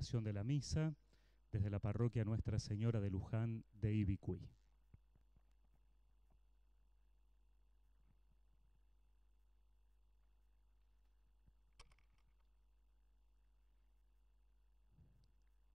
de la misa desde la parroquia Nuestra Señora de Luján de Ibicuí.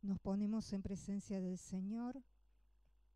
Nos ponemos en presencia del Señor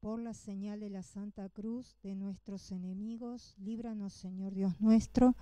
por la señal de la Santa Cruz de nuestros enemigos. Líbranos, Señor Dios nuestro,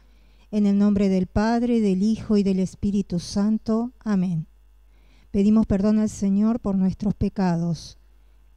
en el nombre del Padre, del Hijo y del Espíritu Santo. Amén. Pedimos perdón al Señor por nuestros pecados.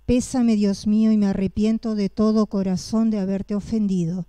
Pésame, Dios mío, y me arrepiento de todo corazón de haberte ofendido.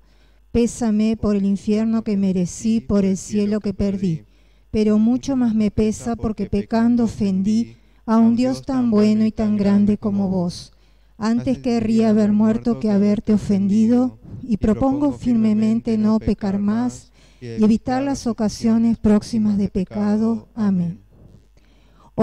Pésame por el infierno que merecí, por el cielo que perdí. Pero mucho más me pesa porque pecando ofendí a un Dios tan bueno y tan grande como vos. Antes querría haber muerto que haberte ofendido, y propongo firmemente no pecar más y evitar las ocasiones próximas de pecado. Amén.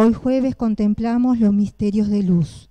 Hoy jueves contemplamos los misterios de luz.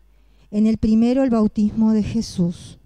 En el primero el bautismo de Jesús.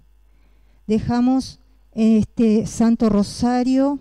Dejamos este Santo Rosario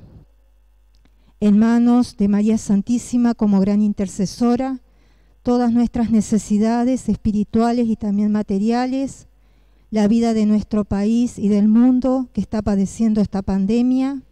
en manos de María Santísima como gran intercesora, todas nuestras necesidades espirituales y también materiales, la vida de nuestro país y del mundo que está padeciendo esta pandemia,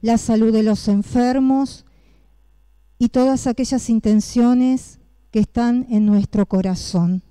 la salud de los enfermos y todas aquellas intenciones que están en nuestro corazón.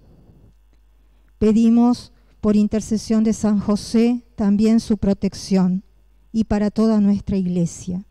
Pedimos por intercesión de San José también su protección y para toda nuestra iglesia.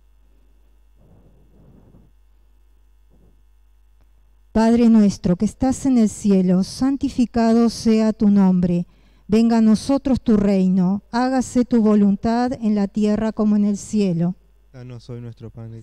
Padre nuestro que estás en el cielo, santificado sea tu nombre. Venga a nosotros tu reino, hágase tu voluntad en la tierra como en el cielo. Danos hoy nuestro pan de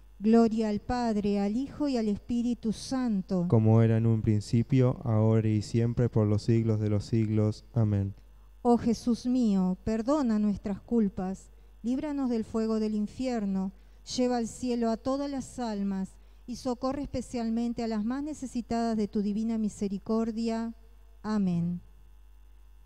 Gloria al Padre, al Hijo y al Espíritu Santo. como era en un principio, ahora y siempre, por los siglos de los siglos. Amén. Oh Jesús mío, perdona nuestras culpas, líbranos del fuego del infierno, lleva al cielo a todas las almas y socorre especialmente a las más necesitadas de tu divina misericordia. Amén.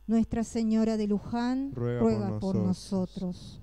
Nuestra Señora de Luján, Ruega ruega, por por, nosotros. nosotros.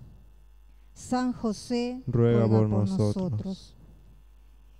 San José, Ruega por nosotros.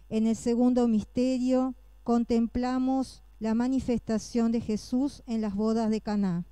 En el segundo misterio contemplamos la manifestación de Jesús en las bodas de Caná.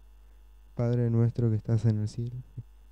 Padre nuestro que estás en el cielo,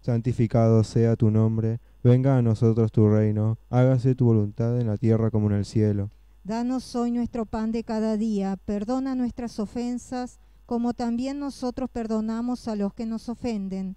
santificado sea tu nombre, venga a nosotros tu reino, hágase tu voluntad en la tierra como en el cielo. Danos hoy nuestro pan de cada día, perdona nuestras ofensas, como también nosotros perdonamos a los que nos ofenden.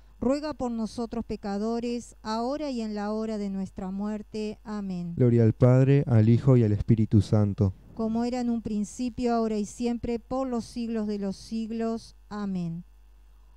ruega por nosotros pecadores, ahora y en la hora de nuestra muerte. Amén. Gloria al Padre, al Hijo y al Espíritu Santo. Como era en un principio, ahora y siempre, por los siglos de los siglos. Amén.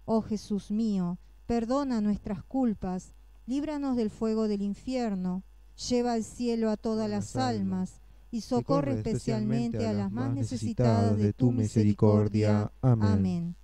Oh Jesús mío, perdona nuestras culpas, líbranos del fuego del infierno, lleva al cielo a todas las almas, y socorre especialmente a las más necesitadas de tu misericordia. Amén.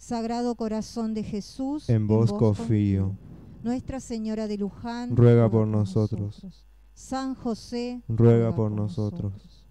Sagrado corazón de Jesús, En vos confío. Nuestra Señora de Luján, Ruega por nosotros. San José, Ruega por nosotros.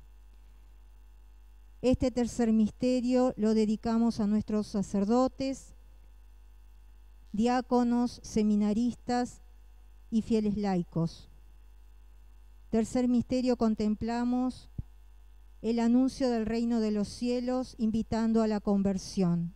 Este tercer misterio lo dedicamos a nuestros sacerdotes, diáconos, seminaristas y fieles laicos. Tercer misterio contemplamos el anuncio del reino de los cielos invitando a la conversión.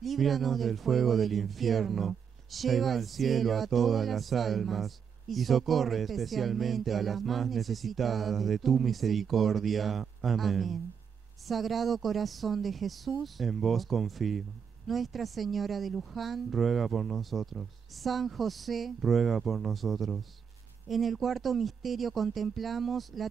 líbranos del fuego del infierno, lleva al cielo a todas las almas, y socorre especialmente a las más necesitadas de tu misericordia. Amén. Sagrado corazón de Jesús, En vos confío. Nuestra Señora de Luján, Ruega por nosotros. San José, Ruega por nosotros. En el cuarto misterio contemplamos la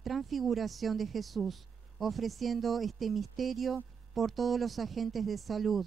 transfiguración de Jesús, ofreciendo este misterio por todos los agentes de salud,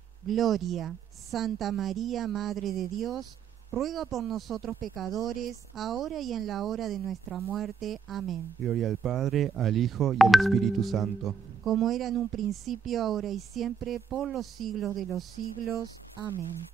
Gloria, Santa María, Madre de Dios, ruega por nosotros pecadores, ahora y en la hora de nuestra muerte. Amén. Gloria al Padre, al Hijo y al Espíritu Santo. Como era en un principio, ahora y siempre, por los siglos de los siglos. Amén.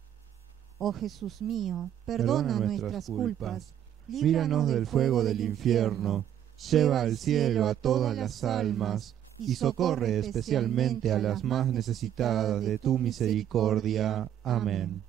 Oh Jesús mío, perdona, Perdona nuestras nuestras culpas, Líbranos del fuego del infierno, lleva al cielo a todas las almas, y socorre especialmente a las más necesitadas de tu misericordia. Amén.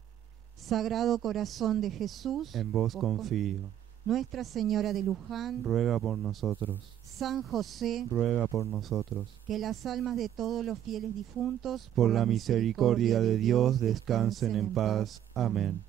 Sagrado corazón de Jesús, En vos vos con- confío. Nuestra Señora de Luján, Ruega por nosotros. San José, Ruega por nosotros. que las almas de todos los fieles difuntos, Por la misericordia de Dios descansen en paz. Amén.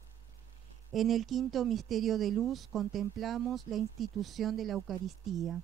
En el quinto misterio de luz contemplamos la institución de la Eucaristía.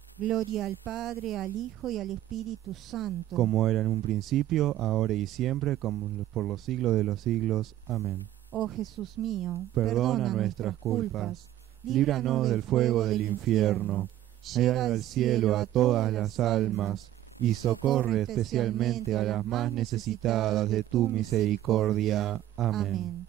Gloria al Padre, al Hijo y al Espíritu Santo. Como era en un principio, ahora y siempre, como por los siglos de los siglos. Amén. Oh Jesús mío, Perdona nuestras culpas, líbranos del fuego del infierno, lleva al cielo a todas las almas, y socorre especialmente a las más necesitadas de tu misericordia. Amén.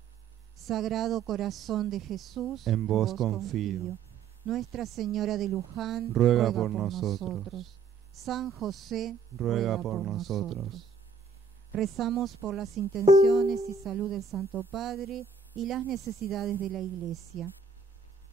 Sagrado corazón de Jesús, En vos confío. Nuestra Señora de Luján, Ruega por nosotros. San José, Ruega por nosotros. Rezamos por las intenciones y salud del Santo Padre y las necesidades de la Iglesia.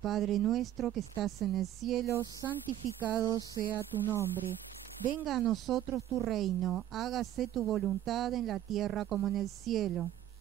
Padre nuestro que estás en el cielo, santificado sea tu nombre. Venga a nosotros tu reino, hágase tu voluntad en la tierra como en el cielo.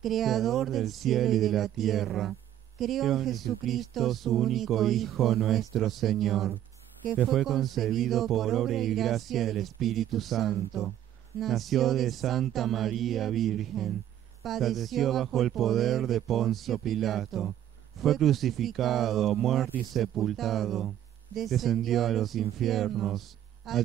Creador del cielo y de la tierra. Creo en Jesucristo, su único Hijo, nuestro Señor, que fue concebido por obra y gracia del Espíritu Santo. Nació de Santa María Virgen, padeció bajo el poder de Poncio Pilato, fue crucificado, muerto y sepultado, descendió a los infiernos, al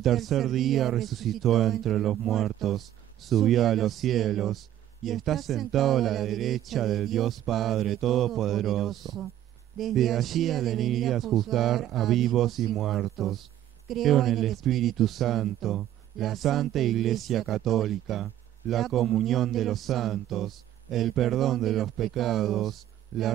tercer día resucitó entre los muertos, subió a los cielos, y está sentado a la derecha del Dios Padre Todopoderoso. De allí ha de venir a juzgar a vivos y muertos. Creo en el Espíritu Santo, la Santa Iglesia Católica, la comunión de los santos, el perdón de los pecados, la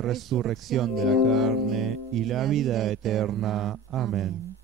resurrección de la carne y la vida eterna. Amén.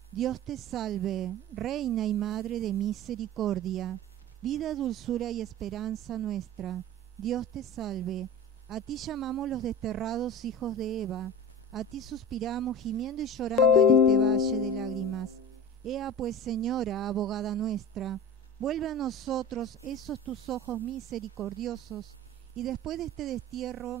Dios te salve, Reina y Madre de misericordia, vida, dulzura y esperanza nuestra. Dios te salve. A ti llamamos los desterrados hijos de Eva, a ti suspiramos gimiendo y llorando en este valle de lágrimas. Ea pues, Señora, abogada nuestra, vuelve a nosotros esos tus ojos misericordiosos, y después de este destierro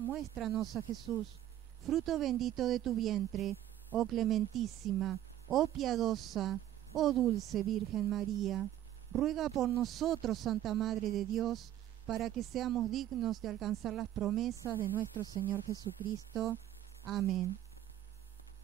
muéstranos a Jesús, fruto bendito de tu vientre, oh clementísima, oh piadosa, oh dulce Virgen María. Ruega por nosotros, Santa Madre de Dios, para que seamos dignos de alcanzar las promesas de nuestro Señor Jesucristo. Amén.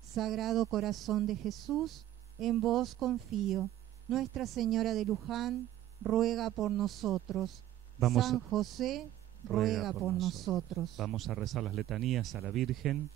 Sagrado corazón de Jesús, en vos confío. Nuestra Señora de Luján, ruega por nosotros. Vamos San José, ruega, por, nosotros. Vamos a rezar las letanías a la Virgen.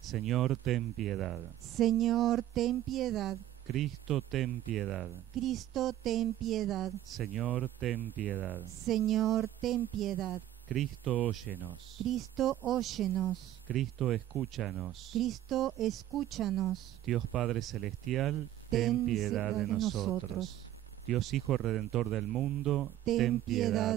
Señor, ten piedad. Señor, ten piedad. Cristo, ten piedad. Cristo, ten piedad. Señor, ten piedad. Señor, ten piedad. Cristo, óyenos. Cristo, óyenos. Cristo, escúchanos. Cristo, escúchanos. Dios Padre Celestial, ten piedad de nosotros. Dios Hijo Redentor del mundo, ten piedad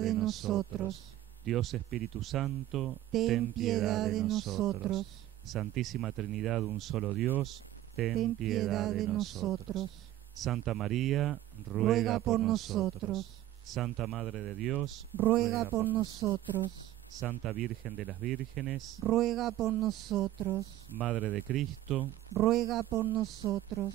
de nosotros. Dios Espíritu Santo, ten piedad de nosotros. Santísima Trinidad, un solo Dios, ten piedad de nosotros. Santa María, ruega por nosotros. Santa Madre de Dios, ruega por nosotros. Santa Virgen de las Vírgenes, ruega por nosotros. Madre de Cristo, ruega por nosotros.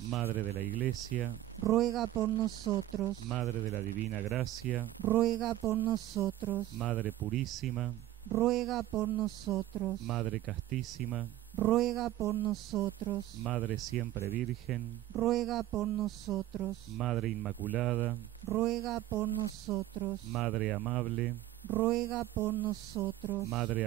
Madre de la Iglesia, ruega por nosotros. Madre de la Divina Gracia, ruega por nosotros. Madre Purísima, ruega por nosotros. Madre Castísima, ruega por nosotros. Madre siempre Virgen, ruega por nosotros. Madre Inmaculada, ruega por nosotros. Madre amable, ruega por nosotros. Madre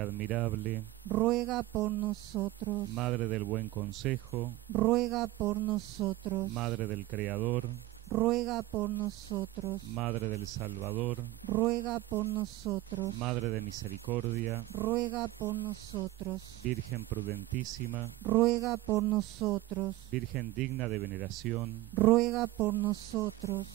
admirable, ruega por nosotros. Madre del buen consejo, ruega por nosotros. Madre del Creador, ruega por nosotros. Madre del Salvador, ruega por nosotros. Madre de misericordia, ruega por nosotros. Virgen prudentísima, ruega por nosotros. Virgen digna de veneración, ruega por nosotros.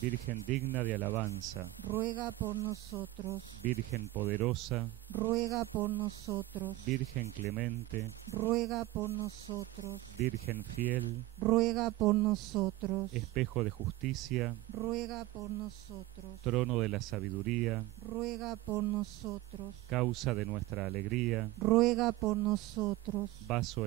Virgen digna de alabanza, ruega por nosotros. Virgen poderosa, ruega por nosotros. Virgen clemente, ruega por nosotros. Virgen fiel, ruega por nosotros. Espejo de justicia, ruega por nosotros. Trono de la sabiduría, ruega por nosotros. Causa de nuestra alegría, ruega por nosotros. Vaso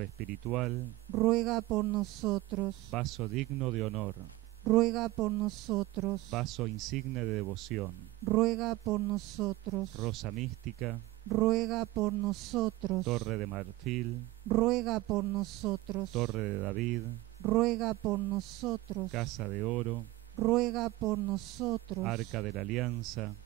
espiritual, ruega por nosotros. Vaso digno de honor, ruega por nosotros. Vaso insigne de devoción, ruega por nosotros. Rosa mística, ruega por nosotros. Torre de marfil, ruega por nosotros. Torre de David, ruega por nosotros. Casa de oro, ruega por nosotros. Arca de la Alianza,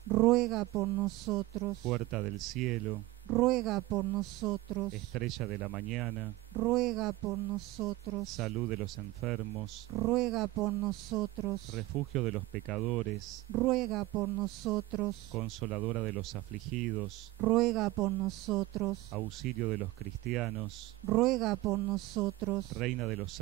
ruega por nosotros. Puerta del cielo, ruega por nosotros. Estrella de la mañana, ruega por nosotros. Salud de los enfermos, ruega por nosotros. Refugio de los pecadores, ruega por nosotros. Consoladora de los afligidos, ruega por nosotros. Auxilio de los cristianos, ruega por nosotros. Reina de los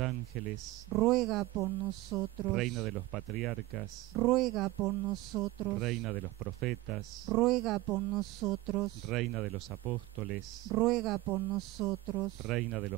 ángeles, ruega por nosotros. Reina de los patriarcas, ruega por nosotros. Reina de los profetas, ruega por nosotros. Reina de los apóstoles, ruega por nosotros. Reina de los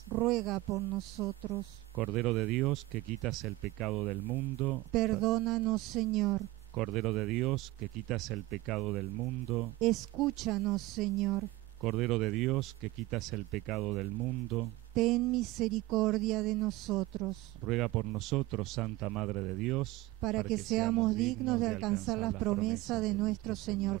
ruega por nosotros. Cordero de Dios que quitas el pecado del mundo, perdónanos Señor. Cordero de Dios que quitas el pecado del mundo, escúchanos Señor. Cordero de Dios que quitas el pecado del mundo, ten misericordia de nosotros. Ruega por nosotros, Santa Madre de Dios, para, que, seamos dignos de alcanzar las promesas de nuestro Señor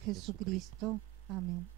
Jesucristo. Amén.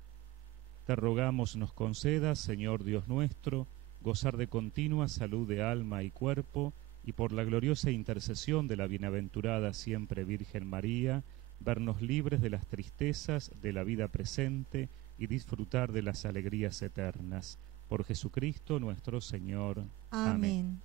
Te rogamos nos concedas, Señor Dios nuestro, gozar de continua salud de alma y cuerpo, y por la gloriosa intercesión de la bienaventurada siempre Virgen María, vernos libres de las tristezas de la vida presente y disfrutar de las alegrías eternas. Por Jesucristo nuestro Señor. Amén.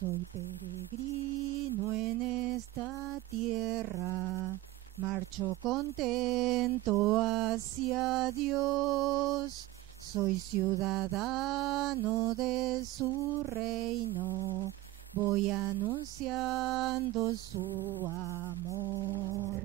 Soy peregrino en esta tierra, marcho contento hacia Dios. Soy ciudadano de su reino, voy anunciando su amor.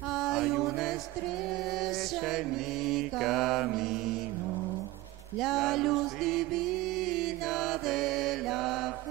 Hay una estrella en mi camino, la luz divina de la fe.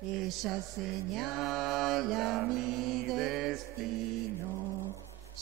Ella señala mi destino,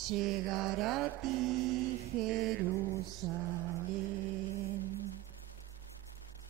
llegar a ti, Jerusalén.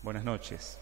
Buenas noches.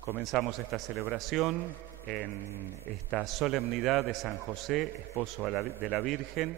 Comenzamos esta celebración en esta solemnidad de San José, esposo de la Virgen,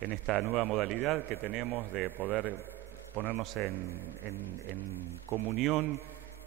en esta nueva modalidad que tenemos de poder ponernos en, en comunión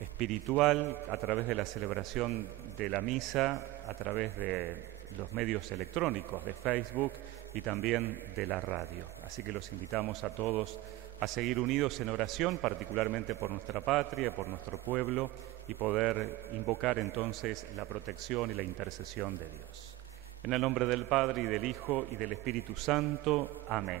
espiritual a través de la celebración de la misa, a través de los medios electrónicos, de Facebook y también de la radio. Así que los invitamos a todos a seguir unidos en oración, particularmente por nuestra patria, por nuestro pueblo, y poder invocar entonces la protección y la intercesión de Dios. En el nombre del Padre y del Hijo y del Espíritu Santo. Amén.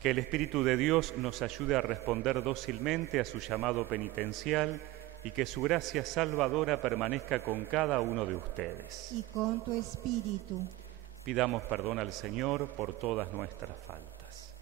Que el Espíritu de Dios nos ayude a responder dócilmente a su llamado penitencial y que su gracia salvadora permanezca con cada uno de ustedes. Y con tu Espíritu. Pidamos perdón al Señor por todas nuestras faltas.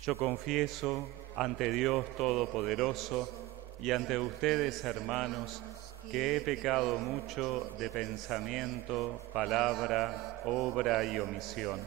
Yo confieso ante Dios Todopoderoso y ante ustedes, hermanos, que he pecado mucho de pensamiento, palabra, obra y omisión,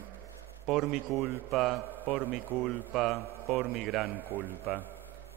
por mi culpa, por mi culpa, por mi gran culpa.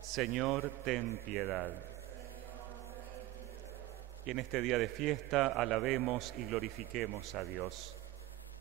Señor, ten piedad. Y en este día de fiesta alabemos y glorifiquemos a Dios.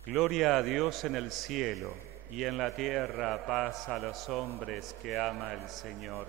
Gloria a Dios en el cielo y en la tierra paz a los hombres que ama el Señor.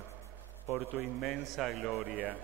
Por tu inmensa gloria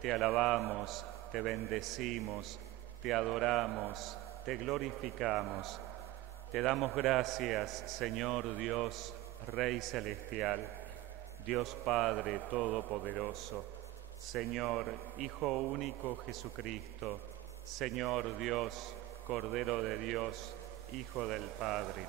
te alabamos, te bendecimos, te adoramos, te glorificamos. Te damos gracias, Señor Dios, Rey Celestial, Dios Padre Todopoderoso, Señor Hijo único Jesucristo, Señor Dios, Cordero de Dios, Hijo del Padre.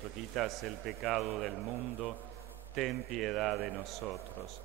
Tú quitas el pecado del mundo, ten piedad de nosotros.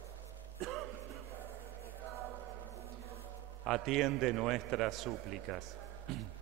Atiende nuestras súplicas.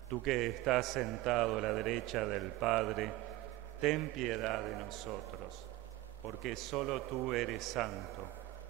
Tú que estás sentado a la derecha del Padre, ten piedad de nosotros, porque solo tú eres santo,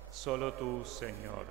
solo tú, Señor,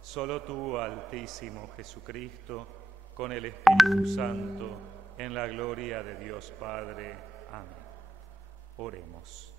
solo tú, Altísimo Jesucristo, con el Espíritu Santo, en la gloria de Dios Padre. Amén. Oremos.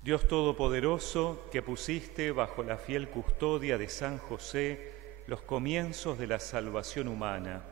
Dios Todopoderoso, que pusiste bajo la fiel custodia de San José los comienzos de la salvación humana,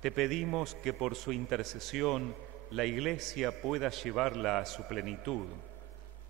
te pedimos que por su intercesión la Iglesia pueda llevarla a su plenitud.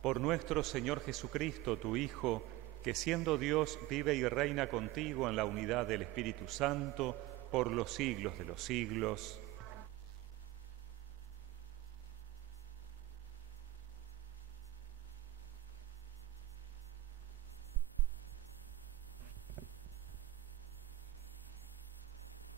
Por nuestro Señor Jesucristo, tu Hijo, que siendo Dios vive y reina contigo en la unidad del Espíritu Santo, por los siglos de los siglos.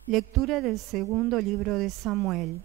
Lectura del segundo libro de Samuel.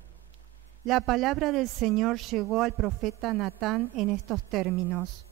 La palabra del Señor llegó al profeta Natán en estos términos.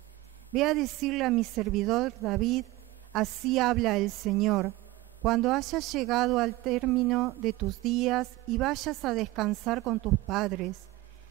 Ve a decirle a mi servidor David, así habla el Señor cuando hayas llegado al término de tus días y vayas a descansar con tus padres,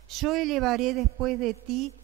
yo elevaré después de ti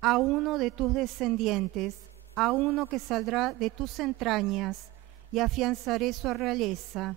a uno de tus descendientes, a uno que saldrá de tus entrañas, y afianzaré su realeza.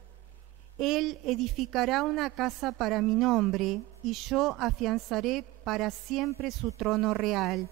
Él edificará una casa para mi nombre, y yo afianzaré para siempre su trono real.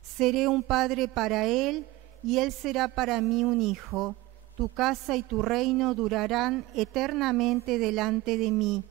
Seré un padre para él, y él será para mí un hijo. Tu casa y tu reino durarán eternamente delante de mí,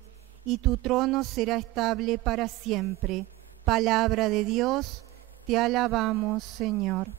y tu trono será estable para siempre. Palabra de Dios, te alabamos, Señor.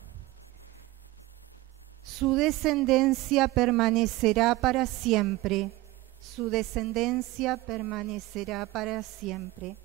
Su descendencia permanecerá para siempre, su descendencia permanecerá para siempre.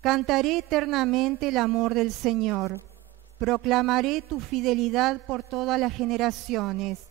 Cantaré eternamente el amor del Señor, proclamaré tu fidelidad por todas las generaciones,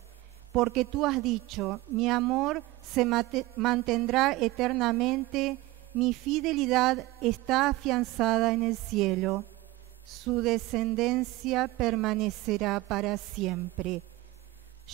porque tú has dicho, mi amor se mantendrá eternamente, mi fidelidad está afianzada en el cielo su descendencia permanecerá para siempre.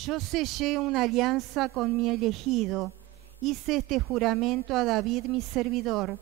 Yo sellé una alianza con mi elegido, hice este juramento a David mi servidor,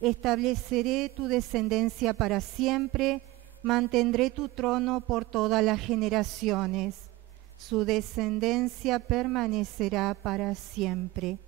estableceré tu descendencia para siempre, mantendré tu trono por todas las generaciones, su descendencia permanecerá para siempre.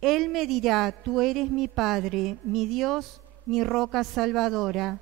Él me dirá, tú eres mi Padre, mi Dios, mi roca salvadora.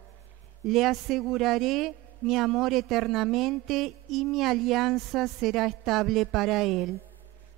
Le aseguraré mi amor eternamente y mi alianza será estable para él.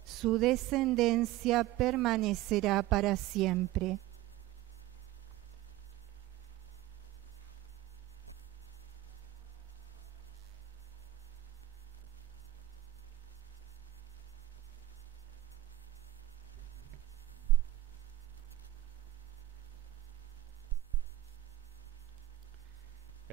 Su descendencia permanecerá para siempre.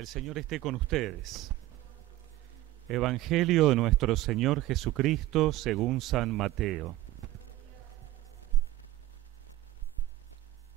El Señor esté con ustedes. Evangelio de nuestro Señor Jesucristo según San Mateo.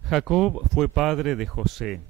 Jacob fue padre de José,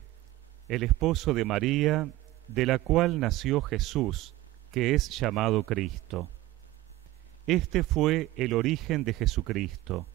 el esposo de María, de la cual nació Jesús, que es llamado Cristo. Este fue el origen de Jesucristo.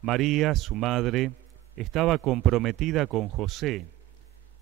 María, su madre, estaba comprometida con José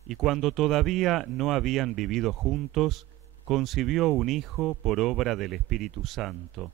y cuando todavía no habían vivido juntos, concibió un hijo por obra del Espíritu Santo.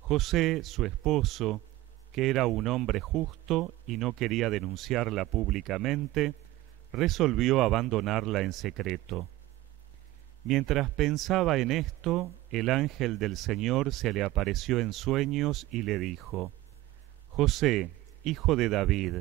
José, su esposo, que era un hombre justo y no quería denunciarla públicamente, resolvió abandonarla en secreto. Mientras pensaba en esto, el ángel del Señor se le apareció en sueños y le dijo, José, hijo de David,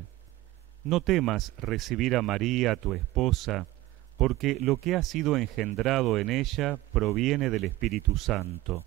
no temas recibir a María, tu esposa, porque lo que ha sido engendrado en ella proviene del Espíritu Santo.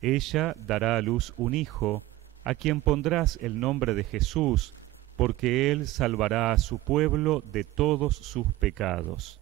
Ella dará a luz un hijo, a quien pondrás el nombre de Jesús, porque él salvará a su pueblo de todos sus pecados.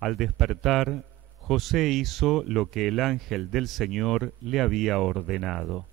Al despertar, José hizo lo que el ángel del Señor le había ordenado.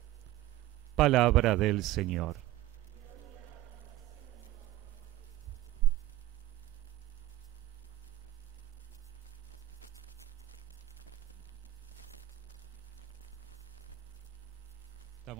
Palabra del Señor.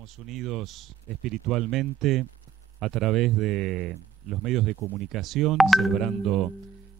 Unidos espiritualmente a través de los medios de comunicación, celebrando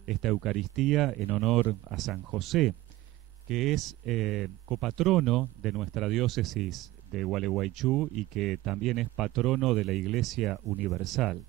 esta Eucaristía en honor a San José, que es eh, copatrono de nuestra diócesis de Gualeguaychú y que también es patrono de la Iglesia Universal.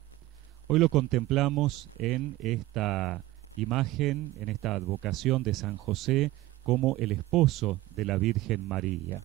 Hoy lo contemplamos en esta imagen, en esta advocación de San José como el esposo de la Virgen María.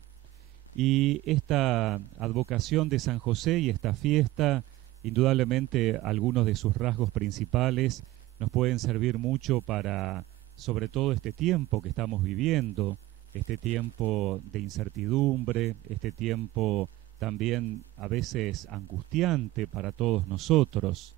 Y esta advocación de San José y esta fiesta, indudablemente algunos de sus rasgos principales nos pueden servir mucho para, sobre todo este tiempo que estamos viviendo, este tiempo de incertidumbre, este tiempo también a veces angustiante para todos nosotros.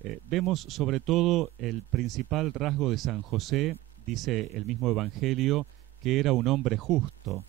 Eh, vemos sobre todo el principal rasgo de San José, dice el mismo Evangelio, que era un hombre justo.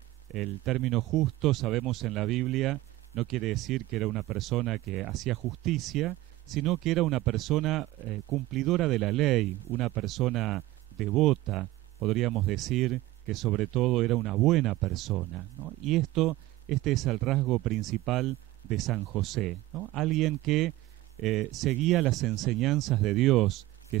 El término justo, sabemos en la Biblia, no quiere decir que era una persona que hacía justicia, sino que era una persona eh, cumplidora de la ley, una persona devota, podríamos decir que sobre todo era una buena persona. Y esto, este es el rasgo principal de San José, alguien que eh, seguía las enseñanzas de Dios, que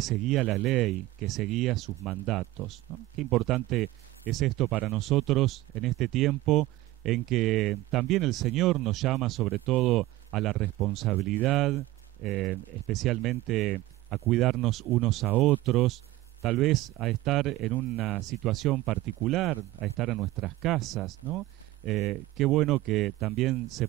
seguía la ley, que seguía sus mandatos. Qué importante es esto para nosotros en este tiempo en que también el Señor nos llama sobre todo a la responsabilidad, eh, especialmente a cuidarnos unos a otros, tal vez a estar en una situación particular, a estar en nuestras casas, ¿no? Eh, qué bueno que también se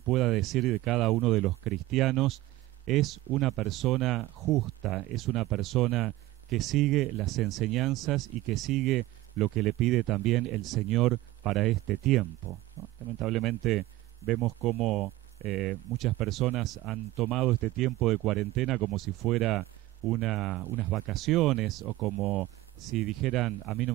pueda decir de cada uno de los cristianos, es una persona justa, es una persona que sigue las enseñanzas y que sigue lo que le pide también el Señor para este tiempo. Lamentablemente vemos cómo eh, muchas personas han tomado este tiempo de cuarentena como si fuera una, unas vacaciones o como si dijeran a mí no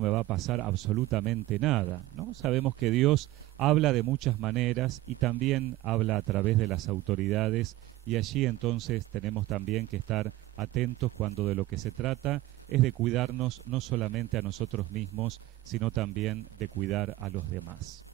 me va a pasar absolutamente nada. ¿no? Sabemos que Dios habla de muchas maneras y también habla a través de las autoridades y allí entonces tenemos también que estar atentos cuando de lo que se trata es de cuidarnos no solamente a nosotros mismos, sino también de cuidar a los demás.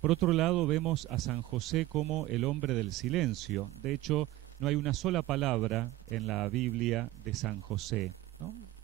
Por otro lado, vemos a San José como el hombre del silencio. De hecho, no hay una sola palabra en la Biblia de San José.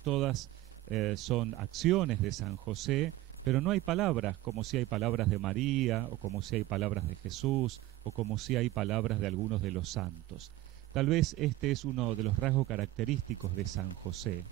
Todas eh, son acciones de San José, pero no hay palabras, como si hay palabras de María, o como si hay palabras de Jesús, o como si hay palabras de algunos de los santos. Tal vez este es uno de los rasgos característicos de San José,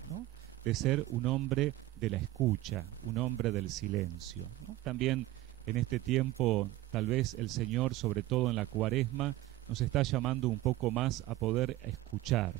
de ser un hombre de la escucha, un hombre del silencio. También en este tiempo, tal vez el Señor, sobre todo en la cuaresma, nos está llamando un poco más a poder escuchar,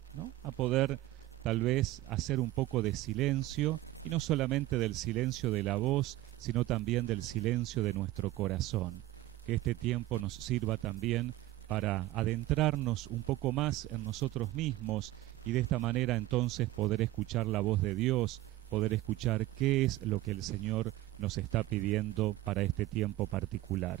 a poder tal vez hacer un poco de silencio, y no solamente del silencio de la voz, sino también del silencio de nuestro corazón. Que este tiempo nos sirva también para adentrarnos un poco más en nosotros mismos y de esta manera entonces poder escuchar la voz de Dios, poder escuchar qué es lo que el Señor nos está pidiendo para este tiempo particular.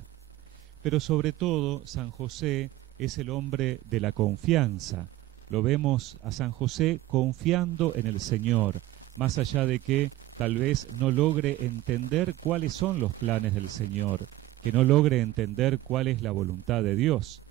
Pero sobre todo, San José es el hombre de la confianza, lo vemos a San José confiando en el Señor, más allá de que tal vez no logre entender cuáles son los planes del Señor, que no logre entender cuál es la voluntad de Dios.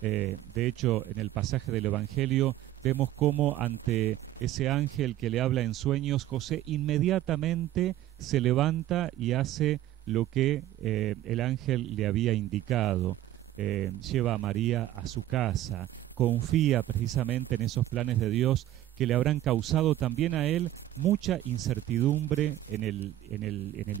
Eh, de hecho, en el pasaje del Evangelio vemos cómo ante ese ángel que le habla en sueños, José inmediatamente se levanta y hace lo que eh, el ángel le había indicado. Eh, lleva a María a su casa, confía precisamente en esos planes de Dios que le habrán causado también a él mucha incertidumbre en el, en el, en el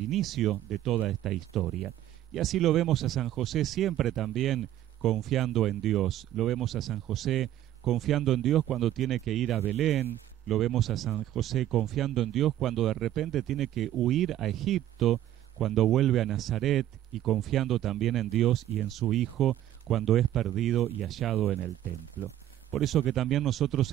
inicio de toda esta historia. Y así lo vemos a San José siempre también confiando en Dios. Lo vemos a San José confiando en Dios cuando tiene que ir a Belén. Lo vemos a San José confiando en Dios cuando de repente tiene que huir a Egipto, cuando vuelve a Nazaret y confiando también en Dios y en su Hijo cuando es perdido y hallado en el templo. Por eso que también nosotros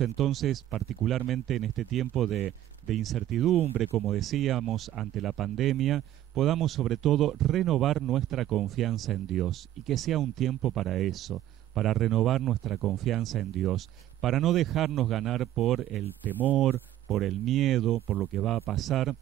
entonces, particularmente en este tiempo de, incertidumbre, como decíamos, ante la pandemia, podamos sobre todo renovar nuestra confianza en Dios y que sea un tiempo para eso, para renovar nuestra confianza en Dios, para no dejarnos ganar por el temor, por el miedo, por lo que va a pasar,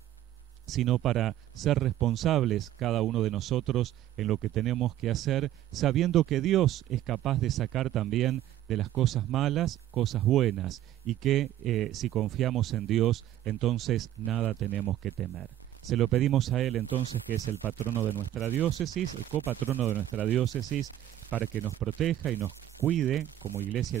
sino para ser responsables cada uno de nosotros en lo que tenemos que hacer, sabiendo que Dios es capaz de sacar también de las cosas malas cosas buenas y que eh, si confiamos en Dios, entonces nada tenemos que temer. Se lo pedimos a Él entonces, que es el patrono de nuestra diócesis, el copatrono de nuestra diócesis, para que nos proteja y nos cuide como iglesia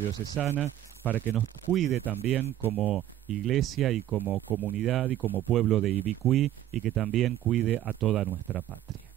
diocesana, para que nos cuide también como iglesia y como comunidad y como pueblo de Ibicuí y que también cuide a toda nuestra patria.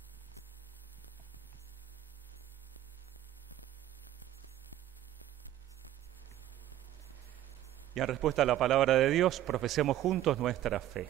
Y en respuesta a la palabra de Dios, profesemos juntos nuestra fe.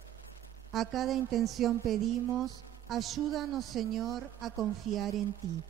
A cada intención pedimos, ayúdanos Señor a confiar en ti.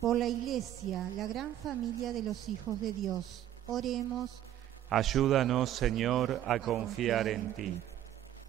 Por la Iglesia, la gran familia de los hijos de Dios, oremos. Ayúdanos Señor a confiar en ti.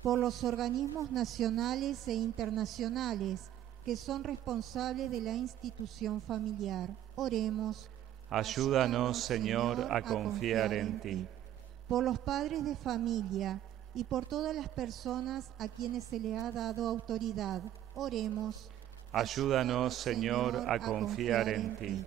Por los organismos nacionales e internacionales, que son responsables de la institución familiar. Oremos. Ayúdanos, Señor, a confiar en ti. Por los padres de familia y por todas las personas a quienes se le ha dado autoridad. Oremos. Ayúdanos, Señor, a confiar en ti.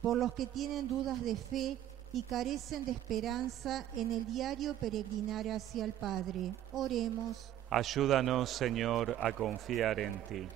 Por los que tienen dudas de fe y carecen de esperanza en el diario peregrinar hacia el Padre. Oremos. Ayúdanos, Señor, a confiar en ti.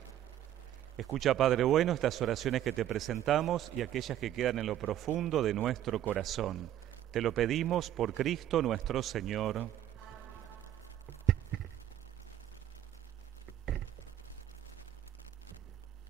Escucha, Padre bueno, estas oraciones que te presentamos y aquellas que quedan en lo profundo de nuestro corazón. Te lo pedimos por Cristo nuestro Señor.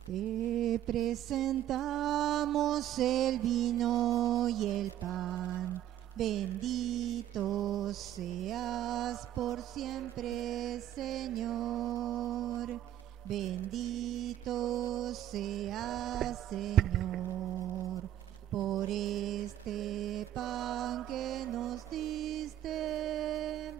Te presentamos el vino y el pan. Bendito seas por siempre, Señor. Bendito sea Señor por este pan que nos diste,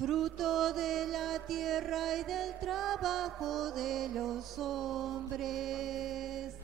fruto de la tierra y del trabajo de los hombres.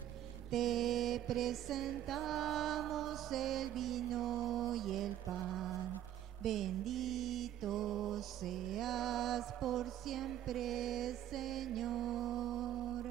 Te presentamos el vino y el pan Bendito seas por siempre, Señor.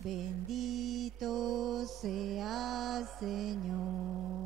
Bendito seas, Señor.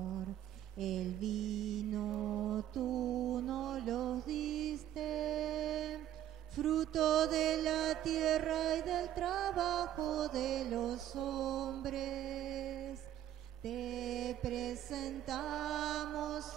El vino tú no los diste, fruto de la tierra y del trabajo de los hombres te presentamos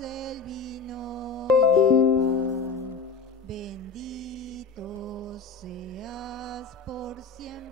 el vino y el pan. Bendito seas por siempre,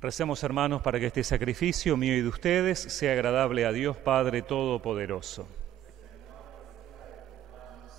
Recemos, hermanos, para que este sacrificio mío y de ustedes sea agradable a Dios Padre Todopoderoso.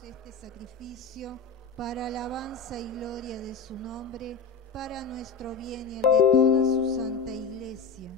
Este sacrificio para alabanza y gloria de su nombre para nuestro bien y el de toda su santa iglesia.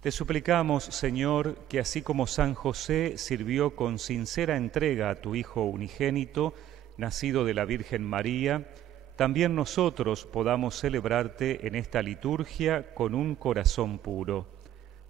Te suplicamos, Señor, que así como San José sirvió con sincera entrega a tu Hijo unigénito, nacido de la Virgen María, también nosotros podamos celebrarte en esta liturgia con un corazón puro.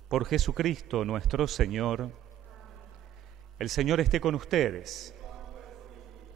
Por Jesucristo nuestro Señor. El Señor esté con ustedes.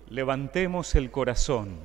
Levantemos el corazón.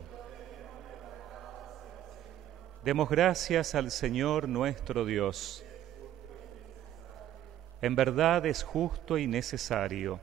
Demos gracias al Señor nuestro Dios. En verdad es justo y necesario,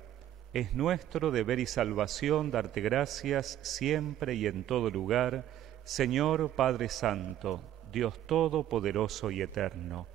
es nuestro deber y salvación darte gracias siempre y en todo lugar, Señor Padre Santo, Dios Todopoderoso y Eterno,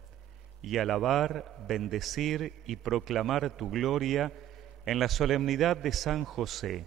y alabar, bendecir y proclamar tu gloria en la solemnidad de San José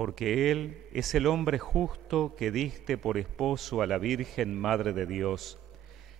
porque Él es el hombre justo que diste por esposo a la Virgen Madre de Dios,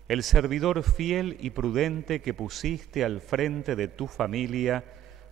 el servidor fiel y prudente que pusiste al frente de tu familia,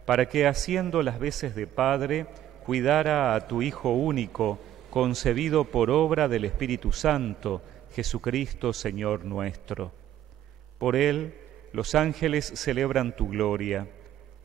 para que haciendo las veces de Padre, cuidara a tu Hijo único, concebido por obra del Espíritu Santo, Jesucristo Señor nuestro. Por Él los ángeles celebran tu gloria,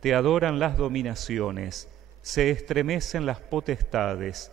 te adoran las dominaciones, se estremecen las potestades,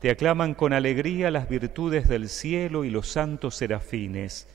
te aclaman con alegría las virtudes del cielo y los santos serafines.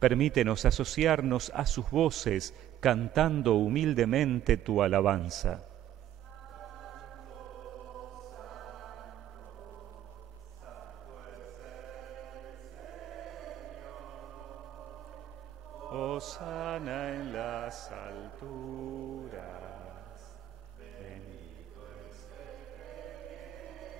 Permítenos asociarnos a sus voces, cantando humildemente tu alabanza.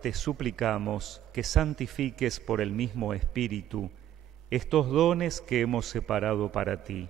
te suplicamos que santifiques por el mismo Espíritu estos dones que hemos separado para ti,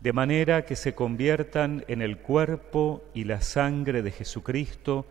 de manera que se conviertan en el cuerpo y la sangre de Jesucristo,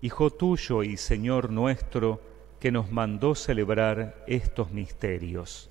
Hijo tuyo y Señor nuestro, que nos mandó celebrar estos misterios.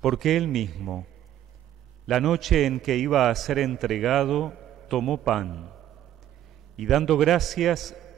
Porque Él mismo, la noche en que iba a ser entregado, tomó pan y dando gracias,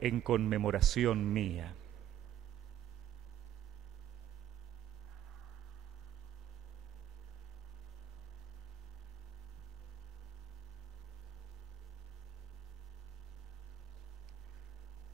en conmemoración mía.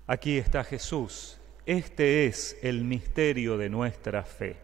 Aquí está Jesús. Este es el misterio de nuestra fe.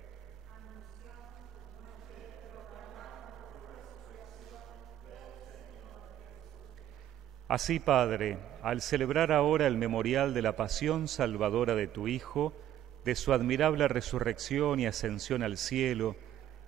Así, Padre, al celebrar ahora el memorial de la pasión salvadora de tu Hijo, de su admirable resurrección y ascensión al cielo,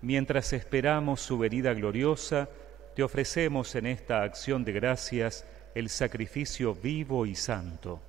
mientras esperamos su venida gloriosa, te ofrecemos en esta acción de gracias el sacrificio vivo y santo.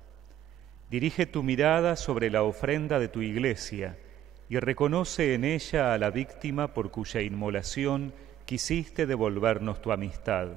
Dirige tu mirada sobre la ofrenda de tu iglesia y reconoce en ella a la víctima por cuya inmolación quisiste devolvernos tu amistad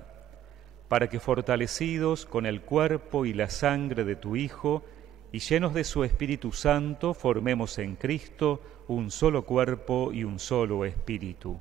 para que fortalecidos con el cuerpo y la sangre de tu Hijo, y llenos de su Espíritu Santo, formemos en Cristo un solo cuerpo y un solo Espíritu.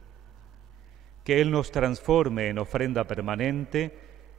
Que Él nos transforme en ofrenda permanente,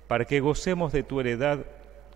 para que gocemos de tu heredad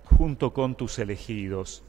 junto con tus elegidos,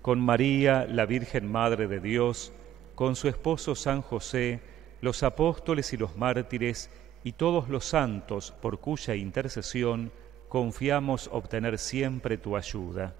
con María, la Virgen Madre de Dios, con su esposo San José, los apóstoles y los mártires, y todos los santos por cuya intercesión confiamos obtener siempre tu ayuda.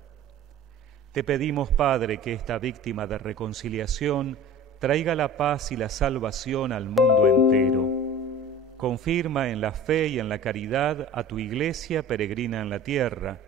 Te pedimos, Padre, que esta víctima de reconciliación traiga la paz y la salvación al mundo entero. Confirma en la fe y en la caridad a tu iglesia peregrina en la tierra,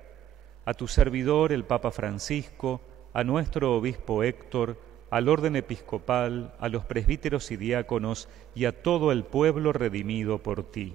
a tu servidor el Papa Francisco, a nuestro obispo Héctor, al orden episcopal, a los presbíteros y diáconos y a todo el pueblo redimido por ti.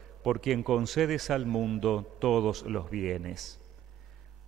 por quien concedes al mundo todos los bienes.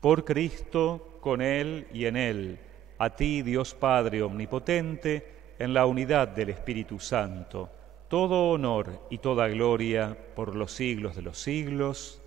Por Cristo, con Él y en Él, a ti, Dios Padre Omnipotente, en la unidad del Espíritu Santo, todo honor y toda gloria por los siglos de los siglos.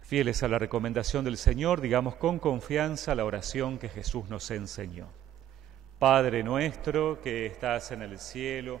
Fieles a la recomendación del Señor, digamos con confianza la oración que Jesús nos enseñó. Padre nuestro que estás en el cielo,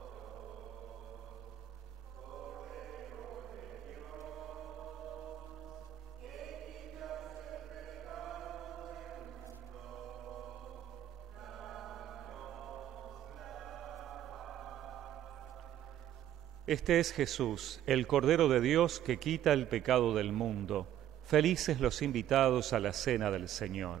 Este es Jesús, el Cordero de Dios que quita el pecado del mundo. Felices los invitados a la cena del Señor.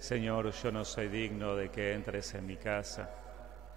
Señor, yo no soy digno de que entres en mi casa,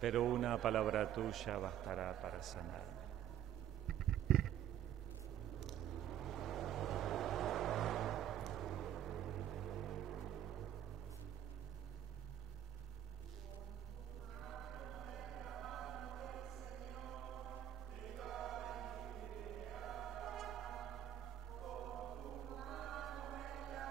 pero una palabra tuya bastará para sanarme.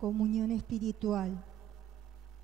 Comunión espiritual.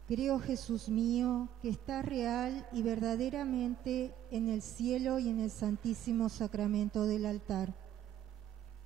Creo, Jesús mío, que estás real y verdaderamente en el cielo y en el santísimo sacramento del altar.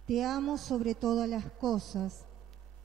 Te amo sobre todas las cosas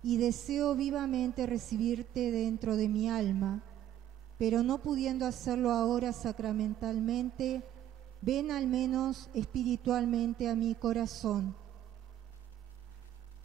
y deseo vivamente recibirte dentro de mi alma, pero no pudiendo hacerlo ahora sacramentalmente, ven al menos espiritualmente a mi corazón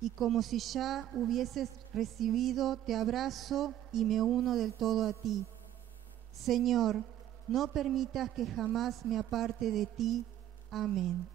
y como si ya hubieses recibido, te abrazo y me uno del todo a ti. Señor, no permitas que jamás me aparte de ti. Amén.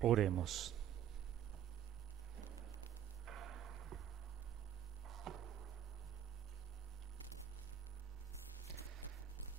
Oremos.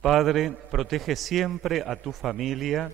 Padre, protege siempre a tu familia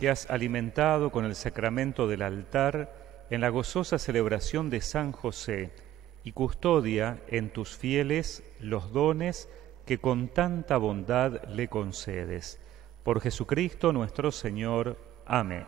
que has alimentado con el sacramento del altar en la gozosa celebración de San José y custodia en tus fieles los dones que con tanta bondad le concedes. Por Jesucristo nuestro Señor. Amén.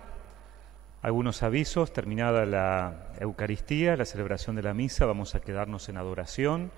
Algunos avisos, terminada la Eucaristía, la celebración de la misa, vamos a quedarnos en adoración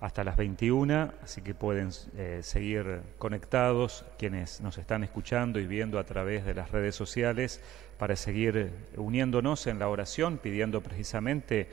hasta las 21, así que pueden eh, seguir conectados quienes nos están escuchando y viendo a través de las redes sociales para seguir uniéndonos en la oración, pidiendo precisamente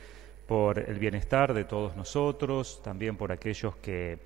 por el bienestar de todos nosotros, también por aquellos que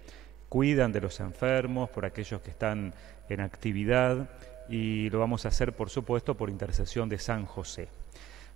cuidan de los enfermos, por aquellos que están en actividad y lo vamos a hacer, por supuesto, por intercesión de San José.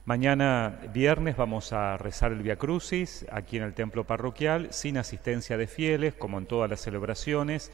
Mañana viernes vamos a rezar el Via Crucis aquí en el templo parroquial, sin asistencia de fieles, como en todas las celebraciones,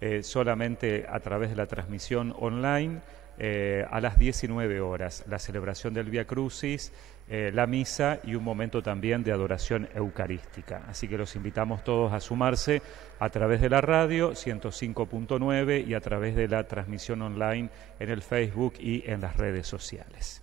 eh, solamente a través de la transmisión online eh, a las 19 horas. La celebración del Via Crucis, eh, la misa y un momento también de adoración eucarística. Así que los invitamos todos a sumarse a través de la radio 105.9 y a través de la transmisión online en el Facebook y en las redes sociales.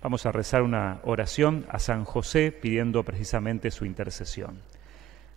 Vamos a rezar una oración a San José pidiendo precisamente su intercesión.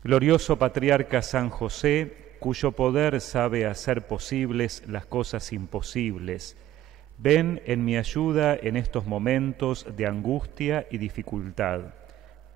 Glorioso patriarca San José, cuyo poder sabe hacer posibles las cosas imposibles, ven en mi ayuda en estos momentos de angustia y dificultad.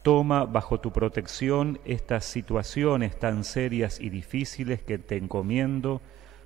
Toma bajo tu protección estas situaciones tan serias y difíciles que te encomiendo,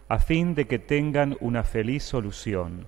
a fin de que tengan una feliz solución.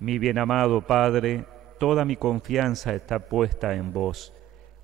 Mi bien amado Padre, toda mi confianza está puesta en vos.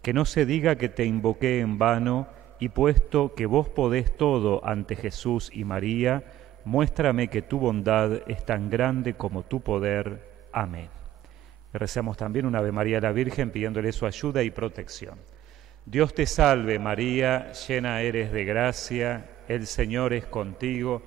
Que no se diga que te invoqué en vano, y puesto que vos podés todo ante Jesús y María, muéstrame que tu bondad es tan grande como tu poder. Amén. Rezamos también una Ave María a la Virgen pidiéndole su ayuda y protección. Dios te salve María, llena eres de gracia, el Señor es contigo,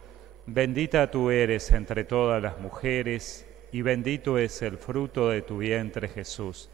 bendita tú eres entre todas las mujeres, y bendito es el fruto de tu vientre Jesús.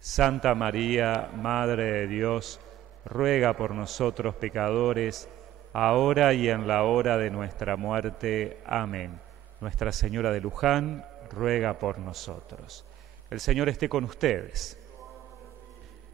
Santa María, Madre de Dios, ruega por nosotros pecadores, ahora y en la hora de nuestra muerte. Amén. Nuestra Señora de Luján, ruega por nosotros. El Señor esté con ustedes.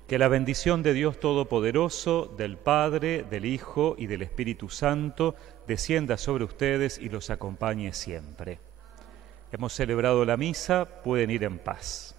Que la bendición de Dios Todopoderoso, del Padre, del Hijo y del Espíritu Santo descienda sobre ustedes y los acompañe siempre. Hemos celebrado la misa, pueden ir en paz.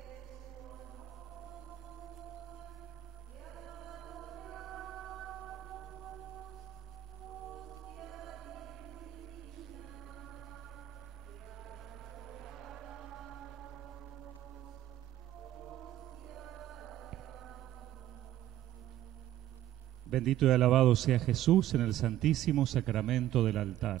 Bendito y alabado sea Jesús en el santísimo sacramento del altar.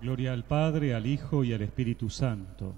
Gloria al Padre, al Hijo y al Espíritu Santo.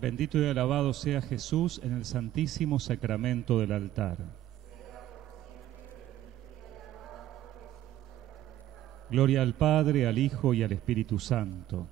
Bendito y alabado sea Jesús en el santísimo sacramento del altar. Gloria al Padre, al Hijo y al Espíritu Santo.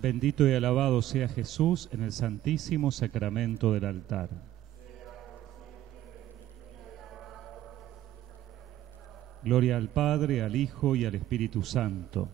Bendito y alabado sea Jesús en el santísimo sacramento del altar. Gloria al Padre, al Hijo y al Espíritu Santo.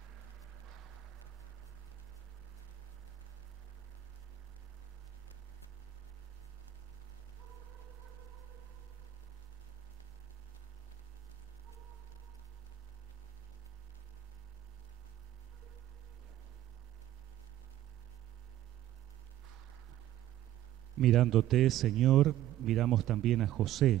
Mirándote, Señor, miramos también a José,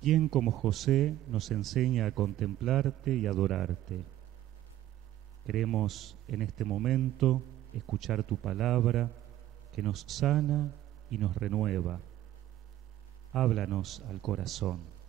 quien como José nos enseña a contemplarte y adorarte. Queremos en este momento escuchar tu palabra que nos sana y nos renueva. Háblanos al corazón.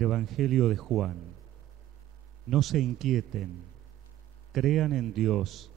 Del Evangelio de Juan. No se inquieten, crean en Dios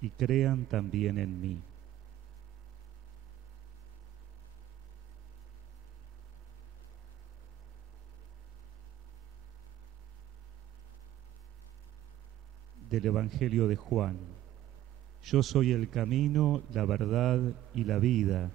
y crean también en mí. Del Evangelio de Juan. Yo soy el camino, la verdad y la vida.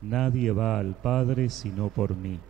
Nadie va al Padre sino por mí.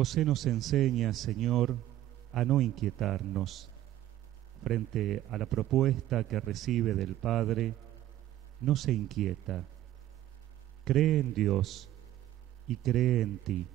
José nos enseña, Señor, a no inquietarnos frente a la propuesta que recibe del Padre, no se inquieta, cree en Dios y cree en ti.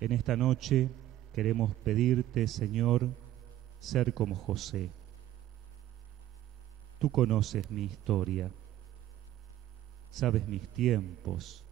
En esta noche queremos pedirte, Señor, ser como José. Tú conoces mi historia, sabes mis tiempos,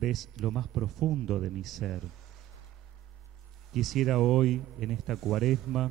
ves lo más profundo de mi ser. Quisiera hoy, en esta cuaresma,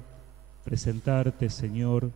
presentarte, Señor,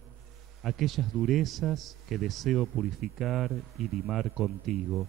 aquellas durezas que deseo purificar y limar contigo.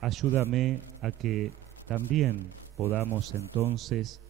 Ayúdame a que también podamos entonces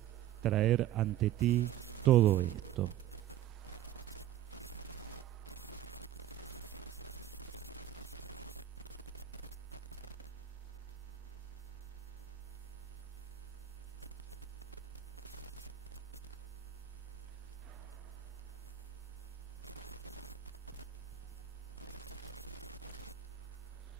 traer ante ti todo esto.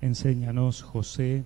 Enséñanos, José,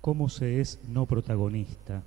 cómo se es no protagonista,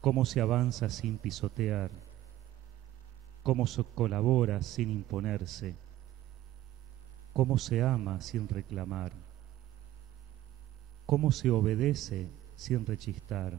cómo se avanza sin pisotear, cómo se colabora sin imponerse, cómo se ama sin reclamar, cómo se obedece sin rechistar,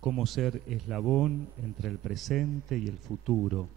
cómo ser eslabón entre el presente y el futuro,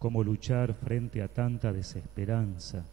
cómo luchar frente a tanta desesperanza,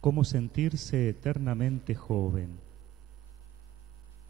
cómo sentirse eternamente joven.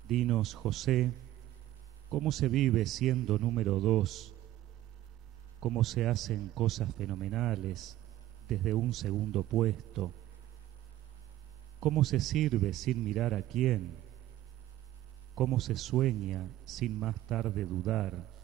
Dinos, José, cómo se vive siendo número dos, cómo se hacen cosas fenomenales desde un segundo puesto, cómo se sirve sin mirar a quién, cómo se sueña sin más tarde dudar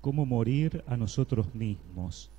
cómo morir a nosotros mismos,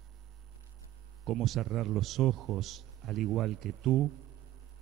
cómo cerrar los ojos al igual que tú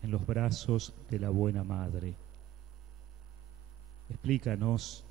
en los brazos de la buena madre. Explícanos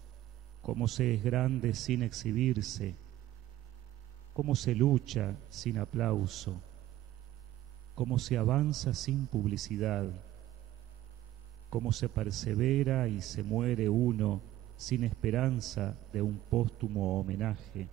cómo se es grande sin exhibirse, cómo se lucha sin aplauso, cómo se avanza sin publicidad, cómo se persevera y se muere uno sin esperanza de un póstumo homenaje,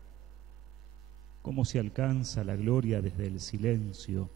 cómo se alcanza la gloria desde el silencio,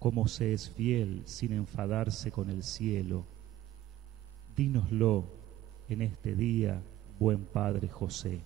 cómo se es fiel sin enfadarse con el cielo. Dínoslo en este día, buen Padre José.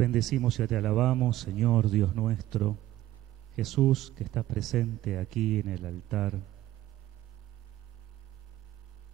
Bendecimos y te alabamos, Señor Dios nuestro, Jesús que está presente aquí en el altar.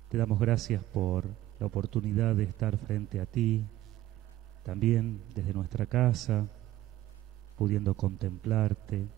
Te damos gracias por la oportunidad de estar frente a ti, también desde nuestra casa, pudiendo contemplarte,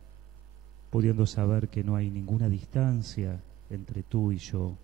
pudiendo saber que no hay ninguna distancia entre tú y yo.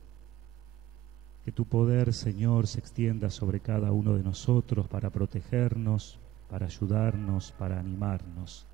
Que tu poder, Señor, se extienda sobre cada uno de nosotros para protegernos, para ayudarnos, para animarnos.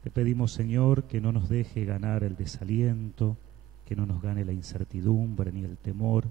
Te pedimos, Señor, que no nos deje ganar el desaliento, que no nos gane la incertidumbre ni el temor,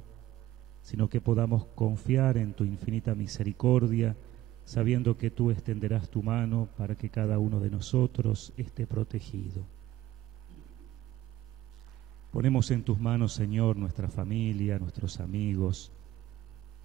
sino que podamos confiar en tu infinita misericordia, sabiendo que tú extenderás tu mano para que cada uno de nosotros esté protegido. Ponemos en tus manos, Señor, nuestra familia, nuestros amigos.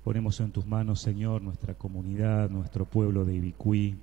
Ponemos en tus manos, Señor, nuestra comunidad, nuestro pueblo de Ibicuí.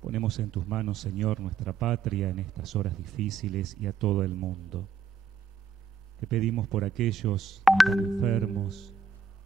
Ponemos en tus manos, Señor, nuestra patria en estas horas difíciles y a todo el mundo. Te pedimos por aquellos que están enfermos,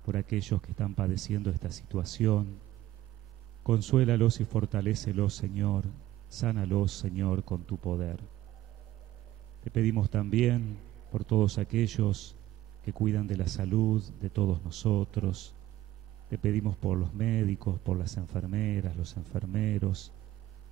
por aquellos que están padeciendo esta situación. Consuélalos y fortalécelos, Señor. Sánalos, Señor, con tu poder. Te pedimos también por todos aquellos que cuidan de la salud de todos nosotros. Te pedimos por los médicos, por las enfermeras, los enfermeros.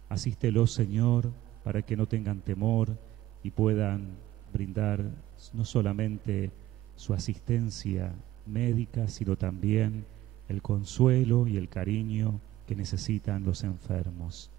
Asístelos, Señor, para que no tengan temor y puedan brindar no solamente su asistencia médica, sino también el consuelo y el cariño que necesitan los enfermos.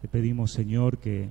Te pedimos, Señor, que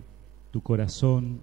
tu corazón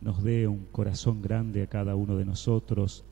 nos dé un corazón grande a cada uno de nosotros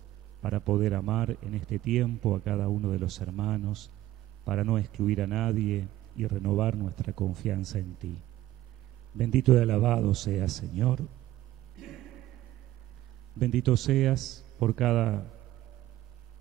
para poder amar en este tiempo a cada uno de los hermanos, para no excluir a nadie y renovar nuestra confianza en ti. Bendito y alabado seas, Señor. Bendito seas por cada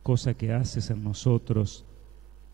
cosa que haces en nosotros.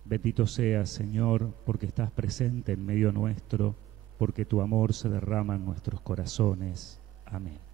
Bendito seas, Señor, porque estás presente en medio nuestro, porque tu amor se derrama en nuestros corazones. Amén.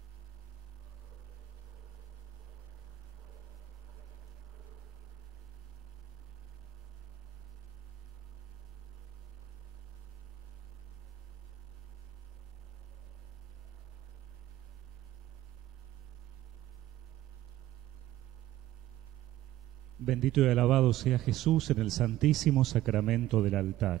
Bendito y alabado sea Jesús en el santísimo sacramento del altar.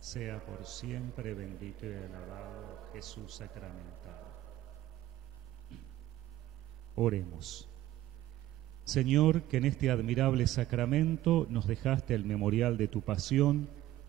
Sea por siempre bendito y alabado Jesús sacramentado. Oremos. Señor, que en este admirable sacramento nos dejaste el memorial de tu pasión,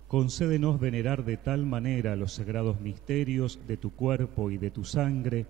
concédenos venerar de tal manera los sagrados misterios de tu cuerpo y de tu sangre,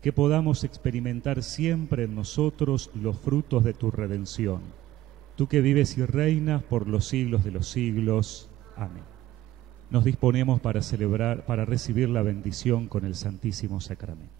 que podamos experimentar siempre en nosotros los frutos de tu redención tú que vives y reinas por los siglos de los siglos. Amén. Nos disponemos para celebrar, para recibir la bendición con el Santísimo Sacramento.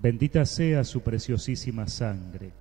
Bendita sea su preciosísima sangre.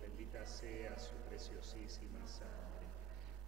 Bendita sea su preciosísima sangre.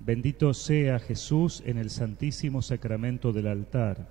Bendito sea Jesús en el santísimo sacramento del altar.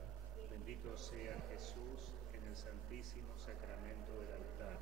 Bendito sea Jesús en el santísimo sacramento del altar.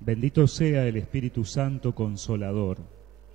Bendito sea el Espíritu Santo Consolador.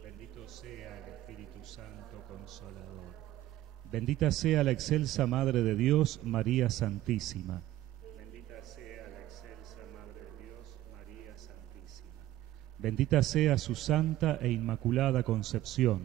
Bendito sea el Espíritu Santo Consolador. Bendita sea la excelsa Madre de Dios, María Santísima. Bendita sea la excelsa Madre de Dios, María Santísima. Bendita sea su santa e inmaculada concepción.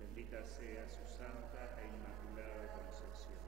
Bendita sea su santa e inmaculada concepción.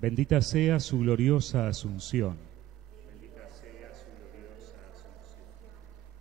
Bendita sea su gloriosa asunción.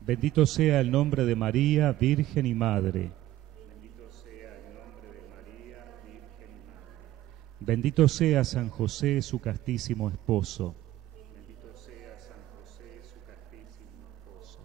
Bendito sea el nombre de María, Virgen y Madre. Bendito sea el nombre de María, Virgen y Madre. Bendito sea San José, su castísimo esposo. Bendito sea San José, su castísimo esposo.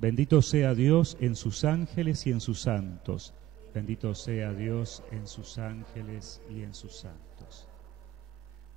Bendito sea Dios en sus ángeles y en sus santos. Bendito sea Dios en sus ángeles y en sus santos.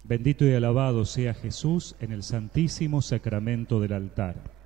Bendito y alabado sea Jesús en el santísimo sacramento del altar.